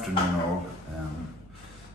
Afternoon, all. Um,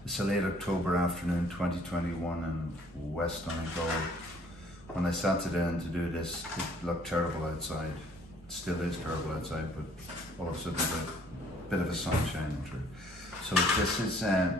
it's a late October afternoon, 2021, in West Donegal. When I sat down to do this, it looked terrible outside. It still is terrible outside, but all of a sudden, a bit of a sun shining through. So this is um,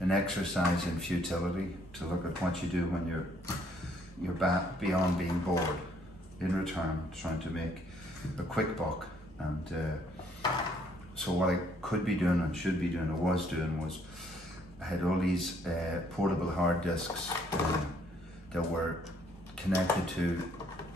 an exercise in futility to look at what you do when you're you're back beyond being bored. In return, trying to make a quick buck and. Uh, so what I could be doing and should be doing, or was doing, was I had all these uh, portable hard disks uh, that were connected to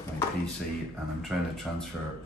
my PC, and I'm trying to transfer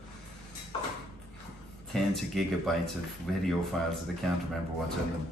tens of gigabytes of video files that I can't remember what's in them,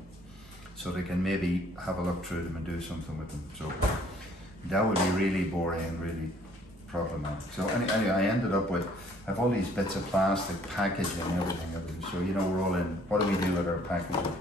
so they can maybe have a look through them and do something with them. So that would be really boring really problematic. So anyway, I ended up with I have all these bits of plastic packaging and everything. So you know we're all in. What do we do with our packaging?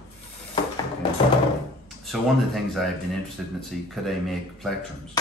Okay. So one of the things I've been interested in is see could I make plectrums.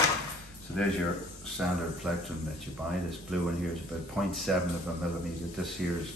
So there's your standard plectrum that you buy. This blue one here is about 0.7 of a millimeter. This here is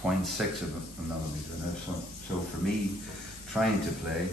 0.6 of a millimeter. So, so for me, trying to play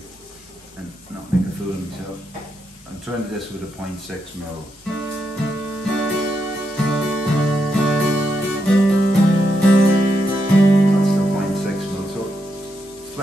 and not make a fool of myself, I'm trying this with a 0.6 mil.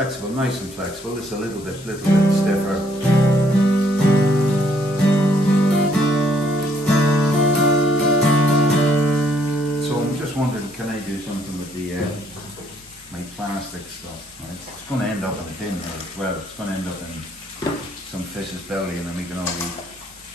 Flexible, nice and flexible. It's a little bit, little bit stiffer. So I'm just wondering, can I do something with the uh, my plastic stuff? Right? It's going to end up in a bin here as well. It's going to end up in some fish's belly, and then we can all eat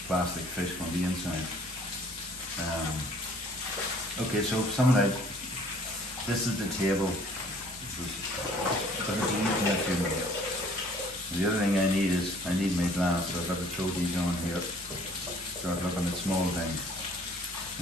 plastic fish from the inside. Um, okay, so some of that. This is the table the other thing I need is, I need my glass, so I've got to throw these on here. So I'm looking at small things.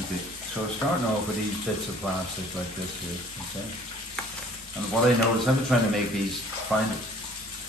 Okay, so starting off with these bits of plastic like this here, okay? And what I notice, been trying to make these, find, it,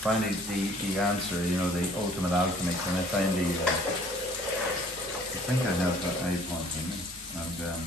find the, the answer, you know, the ultimate alchemist, and I find the, uh, I think I have that iPod in me, and um,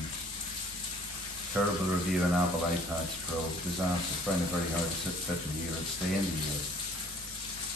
terrible review on Apple iPads Pro, disaster, find it very hard to sit, fit in the year and stay in the year.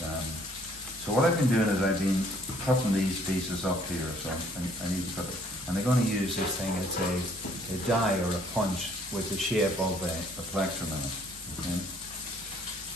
Um, so what I've been doing is I've been cutting these pieces up here, so I, I need to cut it. And I'm going to use this thing as a, a die or a punch with the shape of a, a plectrum in it. Okay?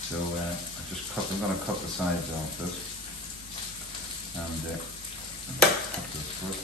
So uh, I just cut, I'm going to cut the sides off this. And uh, cut this first.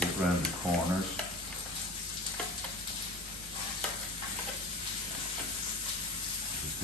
Get around the corners.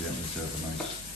Nice.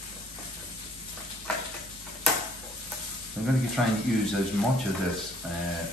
I'm going to try and use as much of this uh,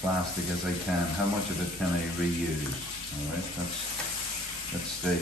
plastic as I can. How much of it can I reuse? All right, that's that's the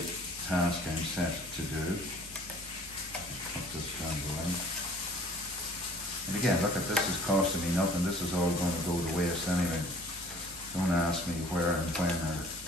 task I'm set to do. Put this down. And again, look at this is costing me nothing. This is all going to go to waste anyway. Don't ask me where and when or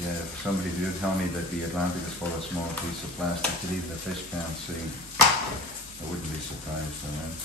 yeah, somebody did tell me that the Atlantic is full of small pieces of plastic that even the fish can't see, I wouldn't be surprised on that.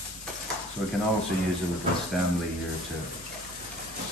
So we can also use a little Stanley here to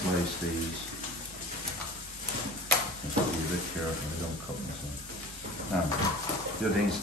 slice these. To be a bit careful, I don't cut myself. Now, the other things,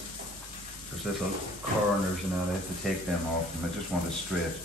there's little corners and that, I have to take them off and I just want it straight.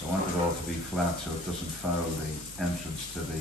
So I want it all to be flat so it doesn't foul the entrance to the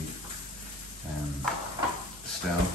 um, down,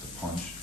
the punch,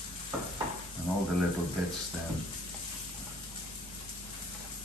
and all the little bits then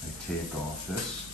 I take off this.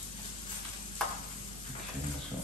Okay, so,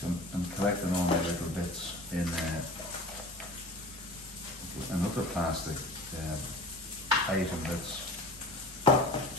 so I'm, I'm collecting all my little bits in uh, another plastic uh, item that's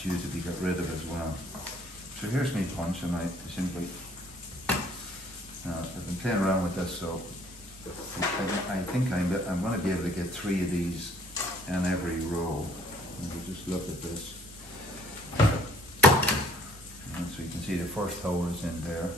due to be got rid of as well. So here's my punch and I simply, now I've been playing around with this so I, think I'm, I'm going to be able to get three of these in every row. Just look at this. And so you can see the first hole is in there.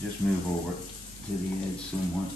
Just move over to the edge somewhat.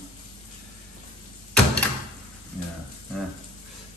Yeah, yeah,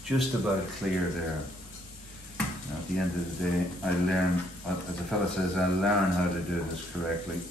just about clear there. Now, at the end of the day, I learn, as the fellow says, I learn how to do this correctly.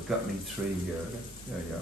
I've got me three here. There you go.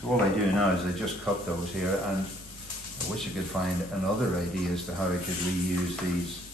So all I do now is I just cut those here and I wish I could find another idea as to how I could reuse these.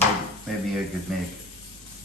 Maybe, maybe I could make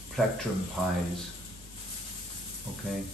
plectrum pies. Okay.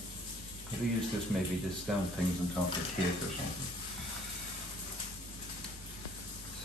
Could I use this maybe to stamp things on top of cake or something?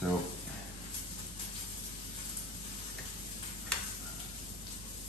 So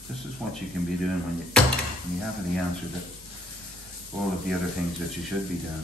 this is what you can be doing when you you have the answer to all of the other things that you should be doing.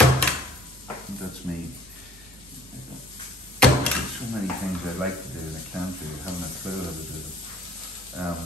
That's me. There's so many things I'd like to do and I can't do. I haven't a clue how to do them. Um,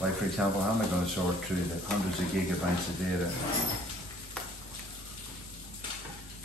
like for example, how am I going to sort through the hundreds of gigabytes of data?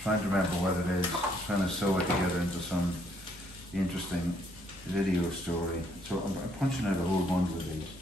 Trying to remember what it is, trying to sew it together into some interesting video story. So I'm, I'm punching out a whole bundle of these.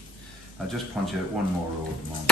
I'll just punch out one more row at the moment.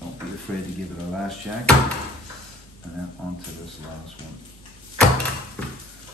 Don't be afraid to give it a last check. And then onto this last one.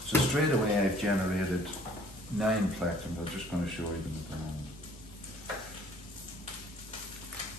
So straight away I've generated nine plectrums. I'm just going to show you them at the moment.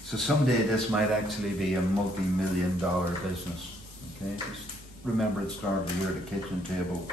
So someday this might actually be a multi-million dollar business. Okay, just remember it started here at a kitchen table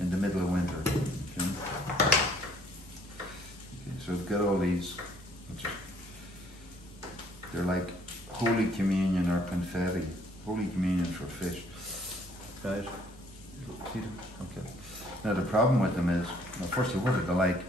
in the middle of winter. Okay, okay so I've got all these. They're like Holy Communion or confetti. Holy Communion for fish. Guys? Okay. Now the problem with them is, well, firstly, what are they like?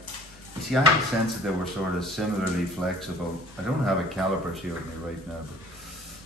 You see, I had a sense that they were sort of similarly flexible. I don't have a caliper here with me right now, but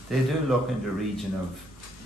they do look in the region of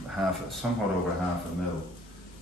half, somewhat over half a mil.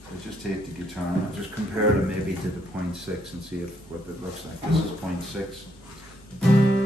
So just take the guitar and just compare them maybe to the 0.6 and see if what it looks like. This is 0.6.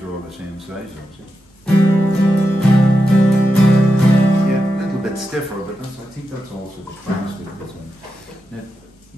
which are, these are all the same size, Yeah, a little bit stiffer, but I think that's also the plastic this one. Now,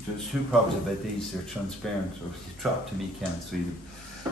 there's two problems about these, they're transparent, so if you drop them you can't see them.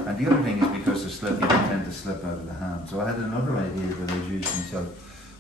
And the other thing is because they're slippy, they tend to slip out of the hand. So I had another idea that I was using myself,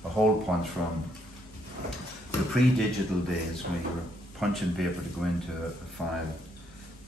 a hole punch from the pre-digital days when you were punching paper to go into a, file.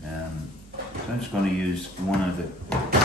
Um, so I'm just going to use one of the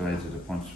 sides of the punch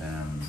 um,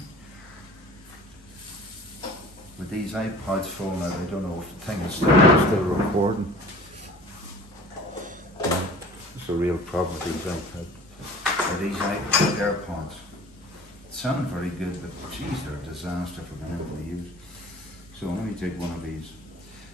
with these iPods falling out, I don't know if the thing is still, still recording. It's a real problem with these iPads. Or these iPod AirPods. sound very good, but geez, they're a disaster for them to use. So let me take one of these.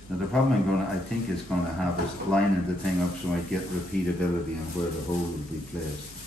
Now the problem I'm going to, I think is going to have is lining the thing up so I get repeatability and where the hole will be placed.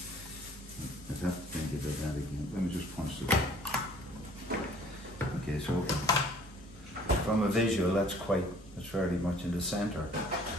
Think that again. Let me just punch it. Okay, so from a visual, that's quite, that's fairly much in the center.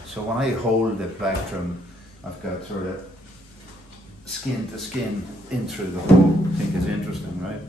So when I hold the plectrum, I've got sort of skin to skin in through the hole. I think it's interesting, right?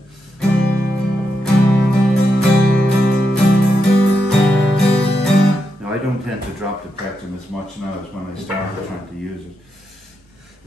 Now I don't tend to drop the plectrum as much now as when I started trying to use it.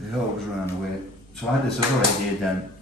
It always ran away. So I had this other idea then,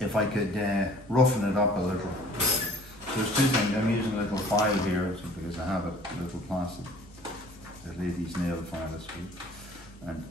if I could uh, roughen it up a little So there's two things. I'm using a little file here because I have a little plastic, the lady's nail file this week. And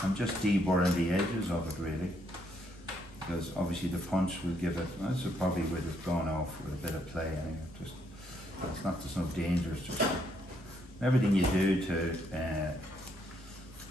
I'm just deburring the edges of it really. Because obviously the punch will give it, this probably would have gone off with a bit of play anyway. Just, it's not, there's no danger, it's just everything you do to, uh,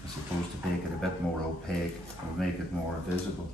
I suppose to make it a bit more opaque or make it more visible.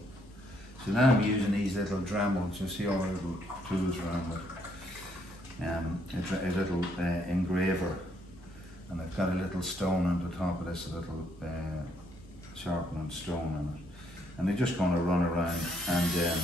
So now I'm using these little Dremels, you see all the little tools around it um, a, a, little uh, engraver and I've got a little stone on the top of this, a little uh, sharpening stone on it. And they're just going to run around and um,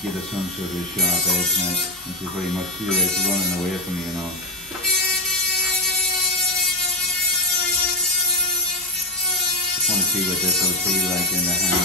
give it some sort of sharp edge now. Thank you very much. See it's running away from you, you know. Want to see what this will feel like in the um,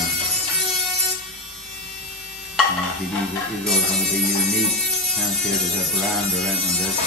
uh, hand believe it is going to be unique. Can't say there's a brand or anything this.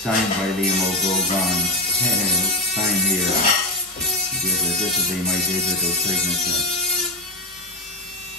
Signed by Liam O'Gogain. Sign here. This will be my digital signature.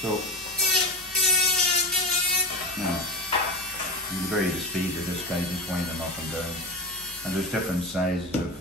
So, now, you can vary the speed of this guy, just wind them up and down. And there's different sizes of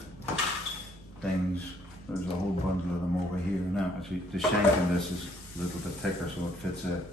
things. There's a whole bundle of them over here now. Actually, the shank in this is a little bit thicker, so it fits it.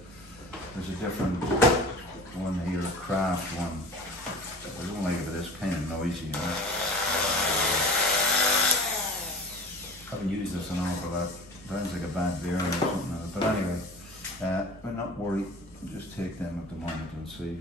There's a different one here, a craft one. I don't like it, but it's kind of noisy, you know. haven't used this in an awful lot. Sounds like a bad beer or something like that. But anyway, uh, we're not worried. Just take them at the moment and see.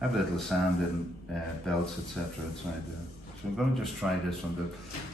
I have a little sand and uh, belts, etc. inside there. So I'm going to just try this one. The,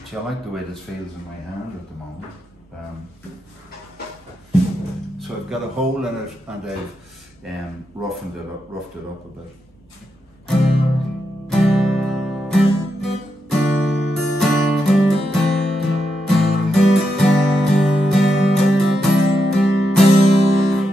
see, I like the way this feels in my hand at the moment. Um, so I've got a hole in it and I've um, roughened it up, roughed it up a bit.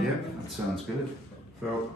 Yeah, that sounds good. So,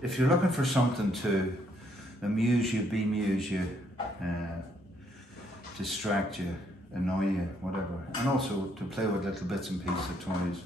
if you're looking for something to amuse you, bemuse you, uh, distract you, annoy you, whatever, and also to play with little bits and pieces of toys,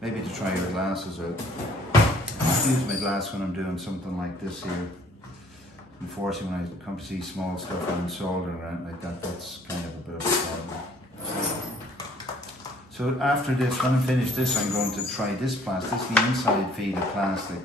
maybe to try your glasses out. I use my glass when I'm doing something like this here. Unfortunately, when I come to see small stuff and soldering around like that, that's kind of a bit of a problem. So after this, when I finish this, I'm going to try this plastic. This is the inside feed of plastic.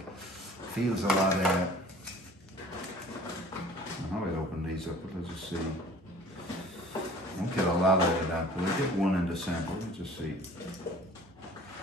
Feels a lot. Uh, will open these up? But let's just see. Won't get a lot out of that, but I get one in the sample. Let's just see.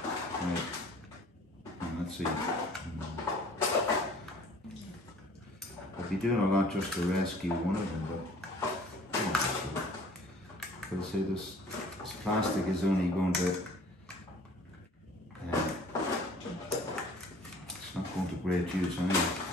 Right. Let's see. I'll be doing a lot just to rescue one of them, but. Oh, I'll this, this plastic is only going to. Uh, it's not going to great use anyway.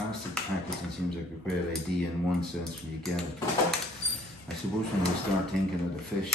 Plastic packaging seems like a great idea in one sense when you get it. I suppose when you start thinking of the fish,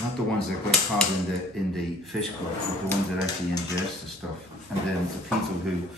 not the ones that get caught in the in the fish gut, but the ones that actually ingest the stuff, and then the people who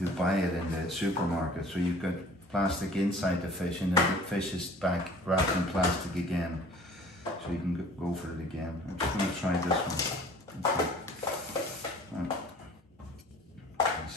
who buy it in the supermarket. So you've got plastic inside the fish, and then the fish is back wrapped in plastic again. So you can go- go for it again. I'm just going to try this one. Okay.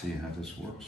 See how this works.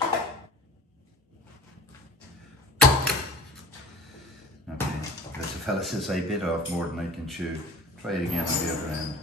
Okay, as the fella says, I bit off more than I can chew. Try it again on the other end.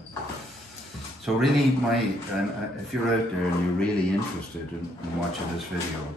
So really, my um, if you're out there and you're really interested in, in watching this video,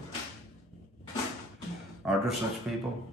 are there such people?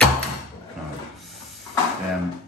No. Um,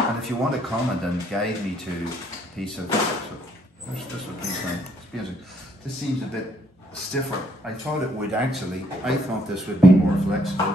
and if you want to comment and guide me to a piece of, so where's this piece now? It's. This seems a bit stiffer. I thought it would actually. I thought this would be more flexible. A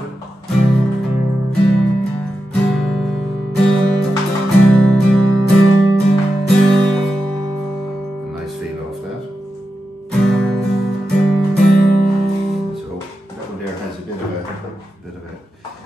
nice feel off that. So that one there has a bit of a bit of a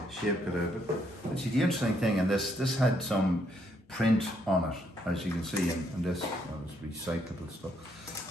shape to it. But the interesting thing in this, this had some print on it, as you can see, and, and this it's recyclable stuff.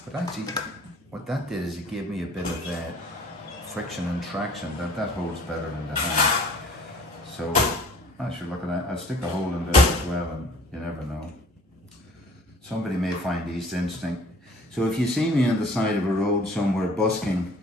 But actually, what that did is it gave me a bit of uh, friction and traction. That that holds better in the hand. So as you're looking at, I'll stick a hole in there as well, and you never know. Somebody may find these interesting. So if you see me on the side of a road somewhere busking,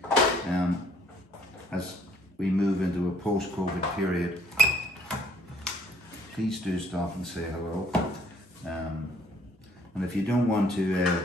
um, as we move into a post-COVID period, please do stop and say hello. Um, and if you don't want to uh,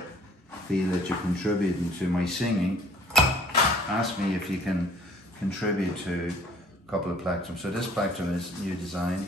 feel that you're contributing to my singing, ask me if you can contribute to a couple of plectrums. So this plectrum is new design.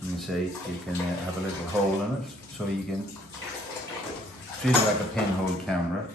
You can say you can uh, have a little hole in it, so you can treat it like a pinhole camera.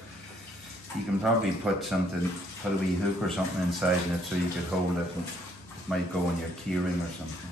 You can probably put something, put a wee hook or something inside in it so you could hold it and it might go on your keyring or something.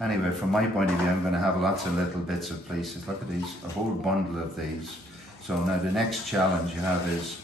Anyway, from my point of view, I'm going to have lots of little bits of places. Look at these, a whole bundle of these. So now the next challenge you have is,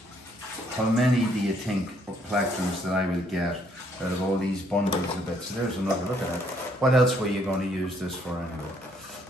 how many do you think plectrums that I will get out of all these bundles of bits? So there's another, look at that. What else were you going to use this for anyway?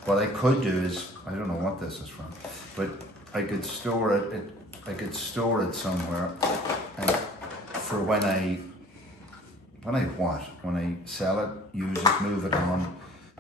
What I could do is, I don't know what this is from, but I could store it, it I could store it somewhere and for when I, when I what? When I sell it, use it, move it on,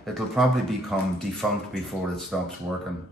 it'll probably become defunct before it stops working.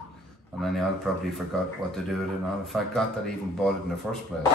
And then I'll probably forgot what to do with it and all. If I got that even bought it in the first place.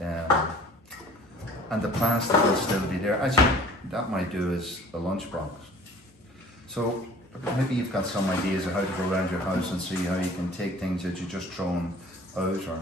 Um, and the plastic will still be there. Actually, that might do as a lunchbox. So maybe you've got some ideas of how to go around your house and see how you can take things that you just thrown out or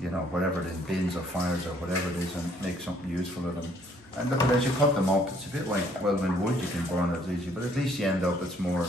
you know whatever it is, bins or fires or whatever it is, and make something useful of them. And look, as you cut them up, it's a bit like well, when wood you can burn it easy, but at least you end up it's more,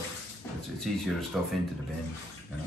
it's, it's easier to stuff into the bin. You know.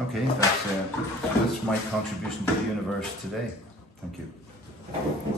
Okay, that's uh, that's my contribution to the universe today. Thank you.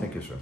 Thank you, sir.